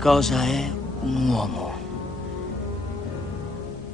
Cosa è un uomo?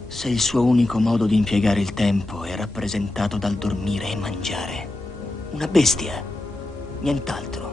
Se il suo unico modo di impiegare il tempo è rappresentato dal dormire e mangiare. Una bestia, nient'altro.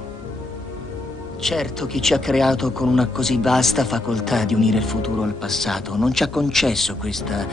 Certo, chi ci ha creato con una così vasta facoltà di unire il futuro al passato non ci ha concesso questa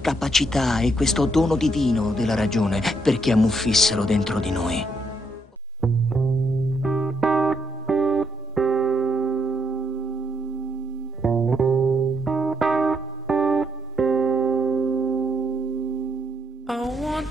capacità e questo dono divino della ragione perché ammuffissero dentro di noi.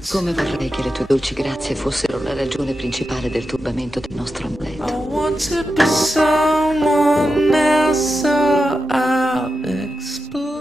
Come vorrei che le tue dolci grazie fossero la ragione principale del turbamento del nostro amuleto.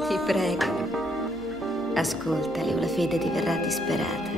Ti prego, ascoltali o la fede ti verrà disperata.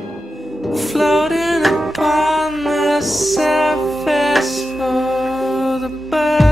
Floating upon the surface for the bird.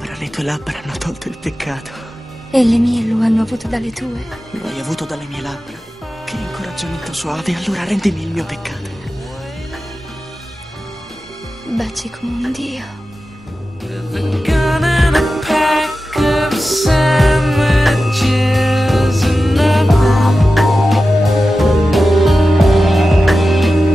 Labbra, le tue labbra hanno tolto il peccato. E le mie lo hanno avuto dalle tue. Lo hai avuto dalle mie labbra. Che incoraggiamento suave, allora rendimi il mio peccato. Baci come un dio.